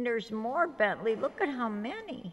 And there's more, Bentley. Look at how many.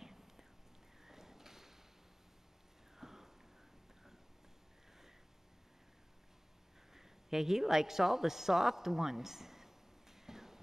Yeah, he likes all the soft ones.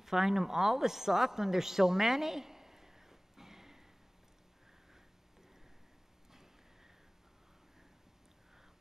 Find them all the soft ones. There's so many.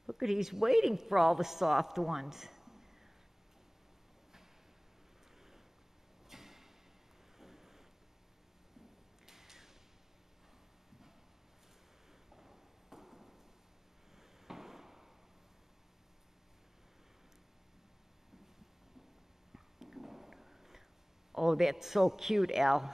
Look at he's waiting for all the soft ones. Oh, that's so cute, Al.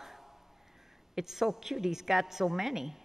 It's so cute. He's got so many.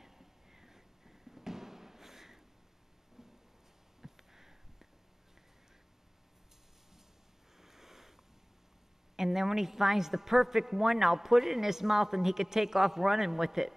And then when he finds the perfect one, I'll put it in his mouth and he could take off running with it.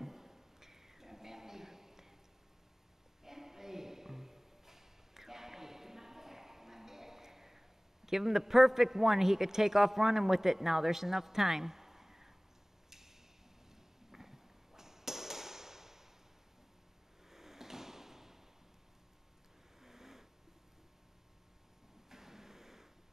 Give him the perfect one, he could take off running with it now. There's enough time.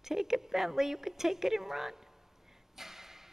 Take it, Bentley. You could take it and run.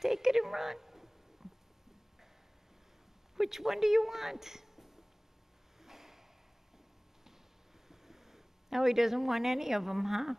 Take it and run. Which one do you want? Oh, he doesn't want any of them, huh?